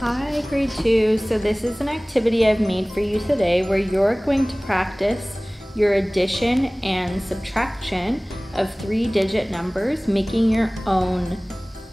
Hi, grade two. So this is an activity I've made for you today where you're going to practice your addition and subtraction of three digit numbers, making your own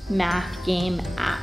math game app.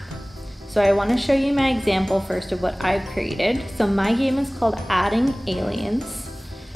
So I wanna show you my example first of what I've created. So my game is called Adding Aliens.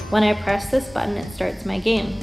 When I press this button, it starts my game.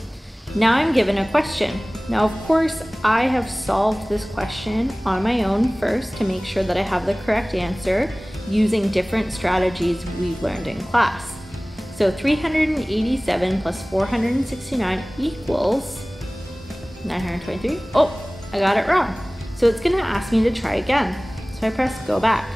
Now I'm given a question. Now, of course, I have solved this question on my own first to make sure that I have the correct answer using different strategies we've learned in class. So 387 plus 469 equals 923. Oh, I got it wrong. So it's gonna ask me to try again. So I press go back.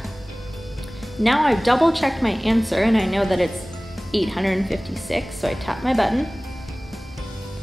Now I've double checked my answer and I know that it's 856, so I tap my button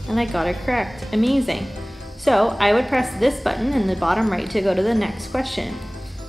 and I got it correct. Amazing. So I would press this button in the bottom right to go to the next question.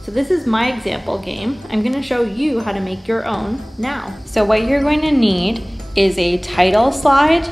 So this is my example game. I'm gonna show you how to make your own now. So what you're going to need is a title slide,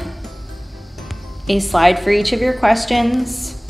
a slide for each of your questions,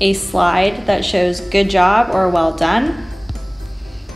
a slide that shows good job or well done,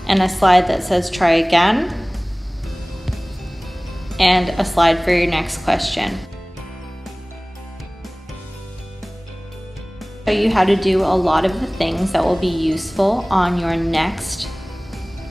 and a slide that says try again, and a slide for your next question. Show you how to do a lot of the things that will be useful on your next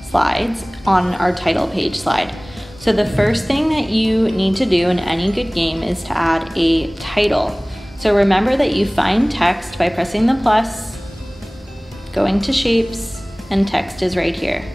slides on our title page slide. So the first thing that you need to do in any good game is to add a title. So remember that you find text by pressing the plus, going to shapes, and text is right here.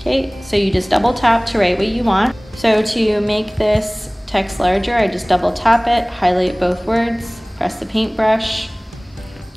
Okay, so you just double tap to write what you want. So to make this text larger, I just double tap it, highlight both words, press the paintbrush,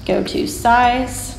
go to size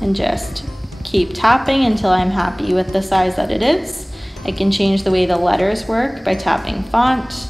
and just keep tapping until I'm happy with the size that it is. I can change the way the letters work by tapping font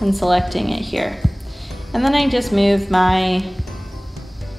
and selecting it here. And then I just move my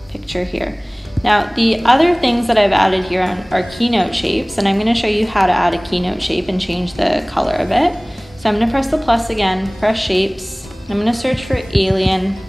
picture here. Now the other things that I've added here are keynote shapes and I'm going to show you how to add a keynote shape and change the color of it. So I'm going to press the plus again, press shapes, I'm going to search for alien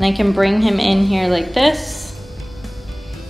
and I can bring him in here like this.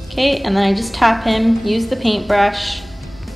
Okay, and then I just tap him, use the paintbrush,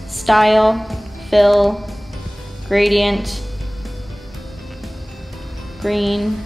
style, fill, gradient, green,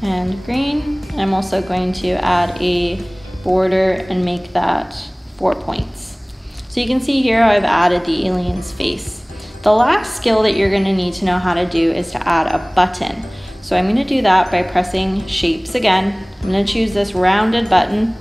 and green. I'm also going to add a border and make that four points. So you can see here I've added the alien's face. The last skill that you're gonna need to know how to do is to add a button. So I'm gonna do that by pressing shapes again. I'm gonna choose this rounded button.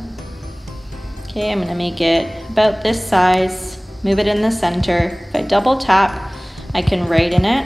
Okay, I'm gonna make it about this size, move it in the center. If I double tap, I can write in it.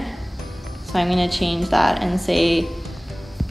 So I'm gonna change that and say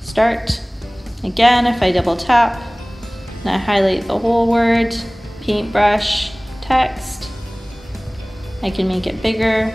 start. Again, if I double tap, and I highlight the whole word, paintbrush, text, I can make it bigger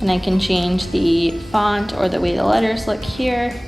and I can change the font or the way the letters look here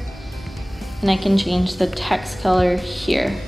and I can change the text color here.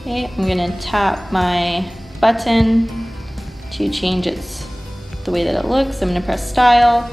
Okay, I'm gonna tap my button to change its the way that it looks. I'm gonna press style,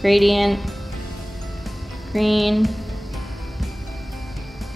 gradient, green,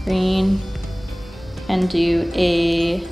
green, and do a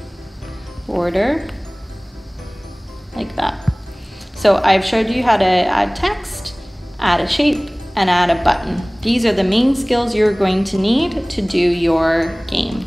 border like that. So I've showed you how to add text, add a shape, and add a button. These are the main skills you're going to need to do your game.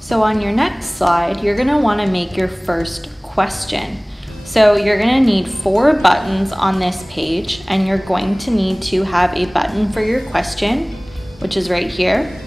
So on your next slide, you're gonna wanna make your first question. So you're gonna need four buttons on this page and you're going to need to have a button for your question, which is right here.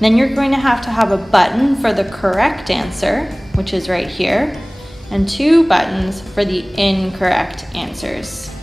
Then you're going to have to have a button for the correct answer, which is right here and two buttons for the incorrect answers.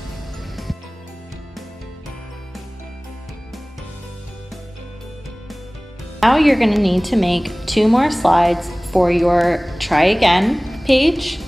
Now you're going to need to make two more slides for your try again page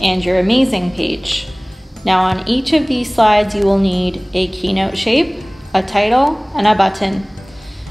and your amazing page. Now on each of these slides you will need a keynote shape, a title, and a button.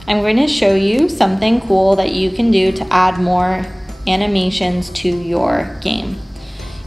I'm going to show you something cool that you can do to add more animations to your game.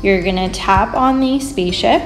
You're gonna tap on the spaceship,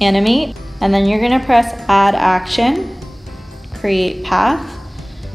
animate, and then you're gonna press add action, create path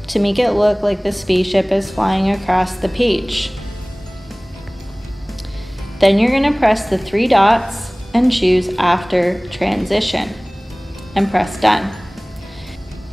to make it look like the spaceship is flying across the page. Then you're going to press the three dots and choose after transition and press done.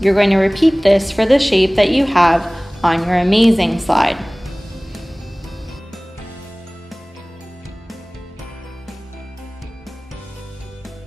You're going to repeat this for the shape that you have on your amazing slide.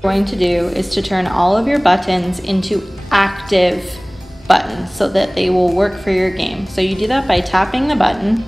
Going to do is to turn all of your buttons into active buttons so that they will work for your game. So you do that by tapping the button,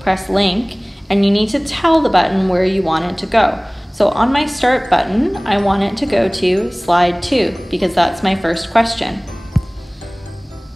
press link, and you need to tell the button where you want it to go. So on my start button, I want it to go to slide two because that's my first question.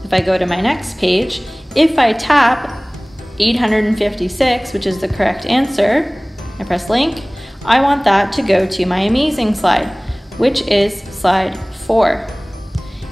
If I go to my next page, if I tap 856, which is the correct answer, I press link, I want that to go to my amazing slide which is slide four.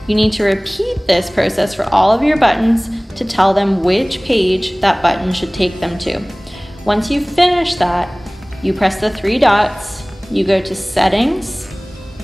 You need to repeat this process for all of your buttons to tell them which page that button should take them to. Once you finish that, you press the three dots, you go to settings,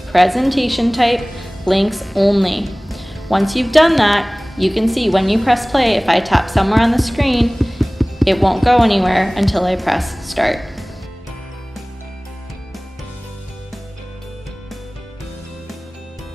presentation type, links only. Once you've done that, you can see when you press play, if I tap somewhere on the screen, it won't go anywhere until I press start.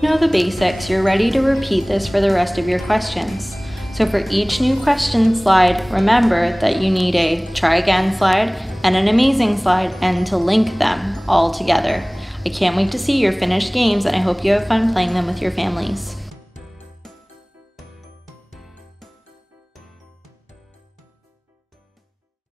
Know the basics, you're ready to repeat this for the rest of your questions. So for each new question slide, remember that you need a try again slide and an amazing slide and to link them all together. I can't wait to see your finished games and I hope you have fun playing them with your families.